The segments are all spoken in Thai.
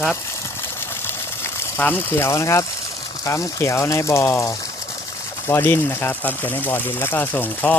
ครับปั๊มเขียวนะครับปั๊มเขียวในบ่อบ่อดินนะครับปั๊มเขียวในบ่อดินแล้วก็ส่งท่อ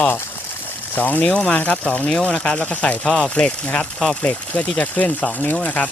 สองนิ้วมาครับสองนิ้วนะครับ แล้วก็ใส่ท่อเฟล็กนะครับ ท่อเฟล็กเพื่อที่จะขึ้นสองนิ้วนะครับ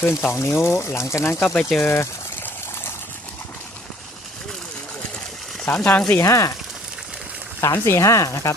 ขึ้นสองนิ้ว หลังจากนั้นก็ไปเจอสามทางสี่ห้าสามสี่ห้านะครับ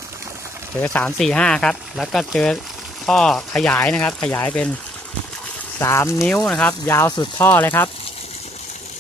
เจอสามสี่ห้าครับ แล้วก็เจอท่อขยายนะครับ ขยายเป็น สามนิ้วนะครับ ยาวสุดท่อเลยครับ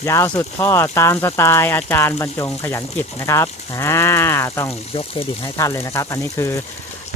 ยาวสุดท่อตามสไตล์อาจารย์บรรจงขยันกิจนะครับอ่าต้องยกเครดิตให้ท่านเลยนะครับ อันนี้คือ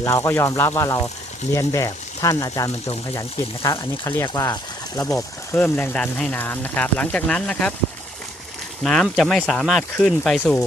เราก็ยอมรับว่าเราเรียนแบบท่านอาจารย์บรรจงขยันกิจนะครับ อันนี้เขาเรียกว่าระบบเพิ่มแรงดันให้น้ำนะครับ หลังจากนั้นนะครับ น้ำจะไม่สามารถขึ้นไปสู่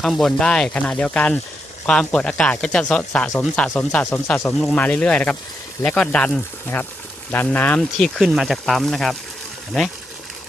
ข้างบนได้ขณะเดียวกันความกดอากาศก็จะสะสมสะสมสะสมสะสมลงมาเรื่อยๆนะครับ แล้วก็ดันนะครับ ดันน้ำที่ขึ้นมาจากปั๊มนะครับเห็นไหม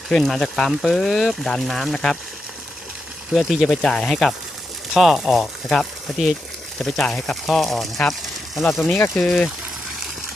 ขึ้นมาจากปั๊มปุ๊บดันน้ำนะครับ เพื่อที่จะไปจ่ายให้กับท่อออกนะครับเพื่อที่จะไปจ่ายให้กับท่อออกนะครับสำหรับตรงนี้ก็คือ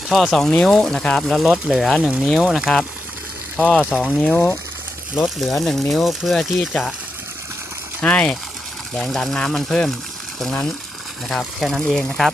ท่อ 2 นิ้วนะครับ แล้วลดเหลือ 1 นิ้วนะครับ ท่อ 2 นิ้วลดเหลือ 1 นิ้วเพื่อที่จะให้แรงดันน้ำมันเพิ่มตรงนั้นนะครับ แค่นั้นเองนะครับ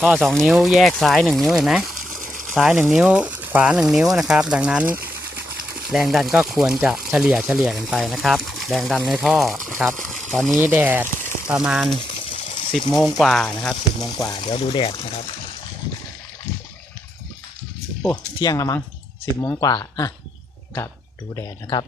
ท่อ 2 นิ้วแยกซ้าย 1 นิ้วเห็นไหม ซ้าย 1 นิ้ว ขวา 1 นิ้วนะครับ ดังนั้นแรงดันก็ควรจะเฉลี่ยเฉลี่ยกันไปนะครับ แรงดันในท่อนะครับ ตอนนี้แดดประมาณ 10โมงกว่านะครับ 10โมงกว่า เดี๋ยวดูแดดนะครับโอ้เที่ยงแล้วมั้ง10โมงกว่าอะครับดูแดดนะครับ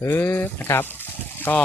ปึ๊บนะครับ ก็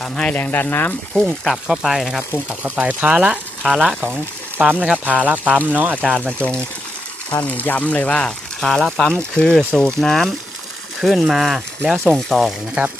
ทำให้แรงดันน้ำพุ่งกลับเข้าไปนะครับ พุ่งกลับเข้าไปภาระภาระของปั๊มนะครับภาระปั๊มเนาะอาจารย์บรรจง ท่านย้ำเลยว่า ภาระปั๊มคือสูบน้ำขึ้นมาแล้วส่งต่อนะครับ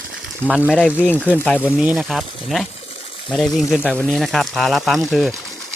มันไม่ได้วิ่งขึ้นไปบนนี้นะครับ เห็นไหมไม่ได้วิ่งขึ้นไปบนนี้นะครับ ภาระปั๊มคือ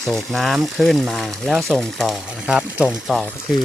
สูบน้ำขึ้นมาแล้วส่งต่อนะครับ ส่งต่อก็คือ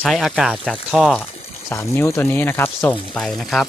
ใช้อากาศจากท่อ 3 นิ้วตัวนี้นะครับ ส่งไปนะครับ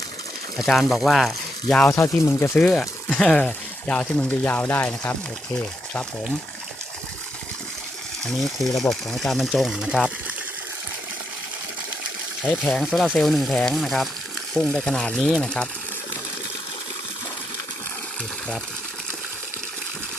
อาจารย์บอกว่ายาวเท่าที่มึงจะซื้อยาวที่มึงจะยาวได้นะครับ โอเคครับผม อันนี้คือระบบของอาจารย์บรรจงนะครับ ใช้แผงโซลาเซลล์หนึ่งแผงนะครับ พุ่งได้ขนาดนี้นะครับครับ